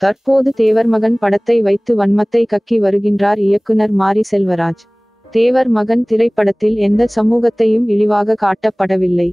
தற்போது தேவர் மகன் படத்தை வைத்து வன்மத்தை கக்கி வருகின்றார் இயக்குனர் மாரி செல்வராஜ். தேவர் மகன் திரைப்படத்தில் எந்த சமூகத்தையும் இழிவாக காட்டப்படவில்லை.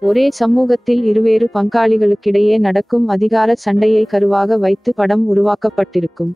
ஒரே சமூகத்தில் இருவேறு பங்காளிகளுக்கிடையே நடக்கும் அதிகார சண்டையை கருவாக வைத்து படம் உருவாக்கப்பட்டிருக்கும்.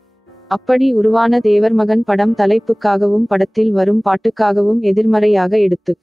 அப்படி உருவான தேவர் மகன் படம் தலைப்புக்காகவும் படத்தில் வரும் பாட்டுக்காகவும் எதிர்மறையாக எடுத்து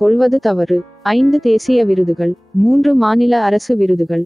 கொள்வது தவறு. ஐந்து தேசிய விருதுகள் மூன்று மாநில அரசு விருதுகள்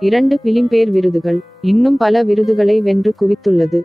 இரண்டு பிலிம்பேர் விருதுகள் இன்னும் பல விருதுகளை வென்று குவித்துள்ளது.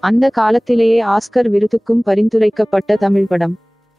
அந்த காலத்திலேயே ஆஸ்கர் விருதுக்கும் பரிந்துரைக்கப்பட்ட தமிழ் படம்.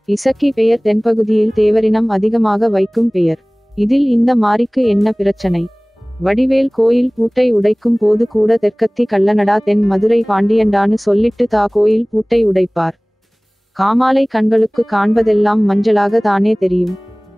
இசக்கி பெயர் தென்பகுதியில் தேவரினம் அதிகமாக வைக்கும் பெயர். இதில் இந்த மாரிக்கு என்ன பிரச்சனை? வடிவேல் கோயில் பூட்டை உடைக்கும் போது கூட தெற்கத்தி கள்ளனடா தென் மதுரை பாண்டியண்டான்னு சொல்லிட்டு தா கோயில் பூட்டை உடைப்பார். காமாலை கண்களுக்கு காண்பதெல்லாம் மஞ்சளாக தானே தெரியும்.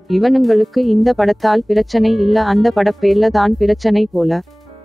இவனுங்களுக்கு இந்த படத்தால் பிரச்சனை இல்ல அந்த படப்பேர்ல தான் பிரச்சனை போல.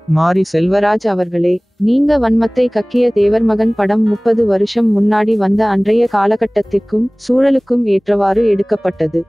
மாரி செல்வராஜ் அவர்களே நீங்க வன்மத்தை கக்கிய தேவர் மகன் படம் முப்பது வருஷம் முன்னாடி வந்த அன்றைய காலகட்டத்திற்கும் சூழலுக்கும் ஏற்றவாறு எடுக்கப்பட்டது.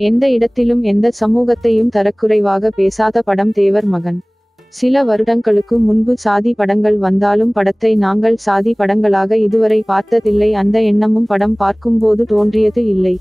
எந்த இடத்திலும் எந்த சமூகத்தையும் தரக்குறைவாக பேசாத படம் தேவர் மகன் சில வருடங்களுக்கு முன்பு சாதி படங்கள் வந்தாலும் படத்தை நாங்கள் சாதி படங்களாக இதுவரை பார்த்ததில்லை அந்த எண்ணமும் படம் பார்க்கும்போது தோன்றியது இல்லை.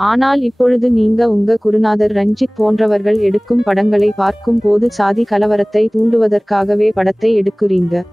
ஆனால் இப்பொழுது நீங்க உங்க குருநாதர் ரஞ்சித் போன்றவர்கள் எடுக்கும் படங்களை பார்க்கும் போது சாதி கலவரத்தை தூண்டுவதற்காகவே படத்தை எடுக்குறீங்க.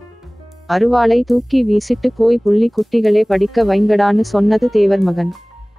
அருவாளை தூக்கி வீசிட்டு போய் புள்ளி குட்டிகளே படிக்க வைங்கடான்னு சொன்னது தேவர் மகன்.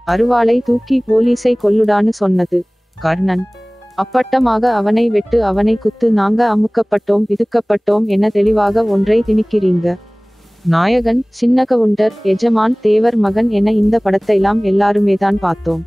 அருவாளை தூக்கி போலீஸை கொல்லுடான்னு சொன்னது கர்ணன். அப்பட்டமாக அவனை வெட்டு அவனை குத்து நாங்க அமுக்கப்பட்டோம் பிதுக்கப்பட்டோம் என தெளிவாக ஒன்றை திணிக்கிறீங்க. நாயகன் சின்னகவுண்டர் எஜமான் தேவர் மகன் என இந்த படத்தைலாம் எல்லாருமே தான் பார்த்தோம்.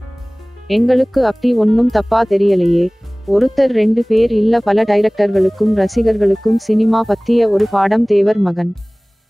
எங்களுக்கு அப்படி ஒன்னும் தப்பா தெரியலையே. ஒருத்தர் ரெண்டு பேர் இல்ல பல டைரக்டர்களுக்கும் ரசிகர்களுக்கும் சினிமா பத்திய ஒரு பாடம் தேவர் மகன்.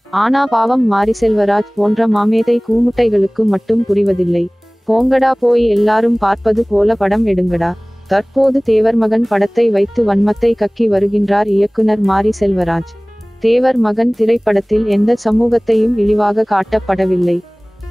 ஆனா பாவம் மாரி செல்வராஜ் போன்ற மாமேதை கூமுட்டைகளுக்கு மட்டும் புரிவதில்லை. போங்கடா போய் எல்லாரும் பார்ப்பது போல படம் எடுங்கடா. தற்போது தேவர் மகன் படத்தை வைத்து வன்மத்தை கக்கி வருகின்றார் இயக்குனர் மாரி செல்வராஜ். தேவர் மகன் திரைப்படத்தில் எந்த சமூகத்தையும் இழிவாக காட்டப்படவில்லை.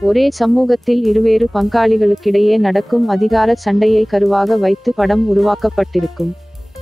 ஒரே சமூகத்தில் இருவேறு பங்காளிகளுக்கிடையே நடக்கும் அதிகார சண்டையை கருவாக வைத்து படம் உருவாக்கப்பட்டிருக்கும்.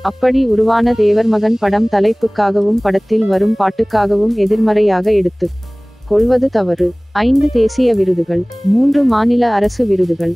அப்படி உருவான தேவர் மகன் படம் தலைப்புக்காகவும் படத்தில் வரும் பாட்டுக்காகவும் எதிர்மறையாக எடுத்து கொள்வது தவறு. ஐந்து தேசிய விருதுகள் மூன்று மாநில அரசு விருதுகள்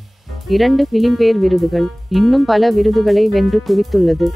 இரண்டு பிலிம்பேர் விருதுகள் இன்னும் பல விருதுகளை வென்று குவித்துள்ளது.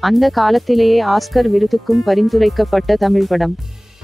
அந்த காலத்திலேயே ஆஸ்கர் விருதுக்கும் பரிந்துரைக்கப்பட்ட தமிழ் படம்.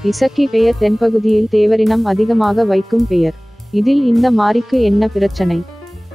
இசக்கி பெயர் தென்பகுதியில் தேவரினம் அதிகமாக வைக்கும் பெயர். இதில் இந்த மாரிக்கு என்ன பிரச்சனை?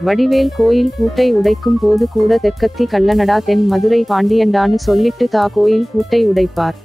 வடிவேல் கோயில் பூட்டை உடைக்கும் போது கூட தெற்கத்தி கள்ளனடா தென் மதுரை பாண்டியண்டான்னு சொல்லிட்டு தா கோயில் பூட்டை உடைப்பார்.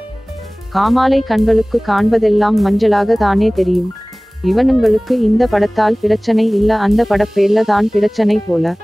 காமாலை கண்களுக்கு காண்பதெல்லாம் மஞ்சளாக தானே தெரியும். இவனுங்களுக்கு இந்த படத்தால் பிரச்சனை இல்ல அந்த படப்பேர்ல தான் பிரச்சனை போல.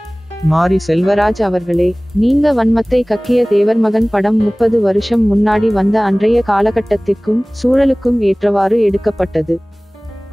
மாரி செல்வராஜ் அவர்களே நீங்க வன்மத்தை கக்கிய தேவர் மகன் படம் முப்பது வருஷம் முன்னாடி வந்த அன்றைய காலகட்டத்திற்கும் சூழலுக்கும் ஏற்றவாறு எடுக்கப்பட்டது.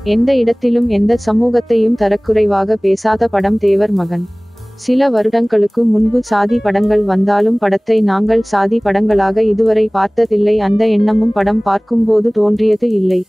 எந்த இடத்திலும் எந்த சமூகத்தையும் தரக்குறைவாக பேசாத படம் தேவர் மகன். சில வருடங்களுக்கு முன்பு சாதி படங்கள் வந்தாலும் படத்தை நாங்கள் சாதி படங்களாக இதுவரை பார்த்ததில்லை. அந்த எண்ணமும் படம் பார்க்கும்போது தோன்றியது இல்லை.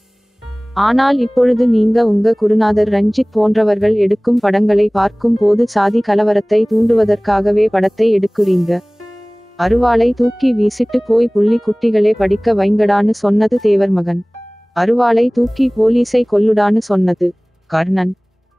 ஆனால் இப்பொழுது நீங்க உங்க குருநாதர் ரஞ்சித் போன்றவர்கள் எடுக்கும் படங்களை பார்க்கும் போது சாதி கலவரத்தை தூண்டுவதற்காகவே படத்தை எடுக்குறீங்க. அருவாளை தூக்கி வீசிட்டு போய் புள்ளி குட்டிகளே படிக்க வைங்கடான்னு சொன்னது தேவர் மகன். அருவாளை தூக்கி போலீஸை கொல்லுடான்னு சொன்னது. கர்ணன்.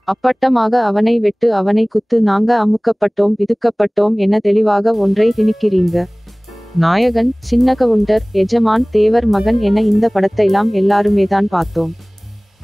அப்பட்டமாக அவனை வெட்டு அவனை குத்து நாங்க அமுக்கப்பட்டோம் பிதுக்கப்பட்டோம் என தெளிவாக ஒன்றை திணிக்கிறீங்க. நாயகன் சின்னகவுண்டர் எஜமான் தேவர் மகன் என இந்த படத்தைலாம் எல்லாருமே தான் பார்த்தோம்.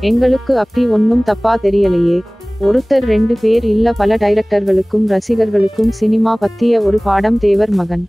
எங்களுக்கு அப்படி ஒன்னும் தப்பா தெரியலையே. ஒருத்தர் ரெண்டு பேர் இல்ல பல டைரக்டர்களுக்கும் ரசிகர்களுக்கும் சினிமா பத்திய ஒரு பாடம் தேவர் மகன்.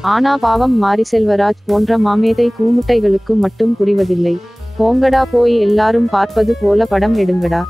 ஆனா பாவம் மாரி செல்வராஜ் போன்ற மாமேதை கூமுட்டைகளுக்கு மட்டும் புரிவதில்லை. போங்கடா போய் எல்லாரும் பார்ப்பது போல படம் எடுங்கடா.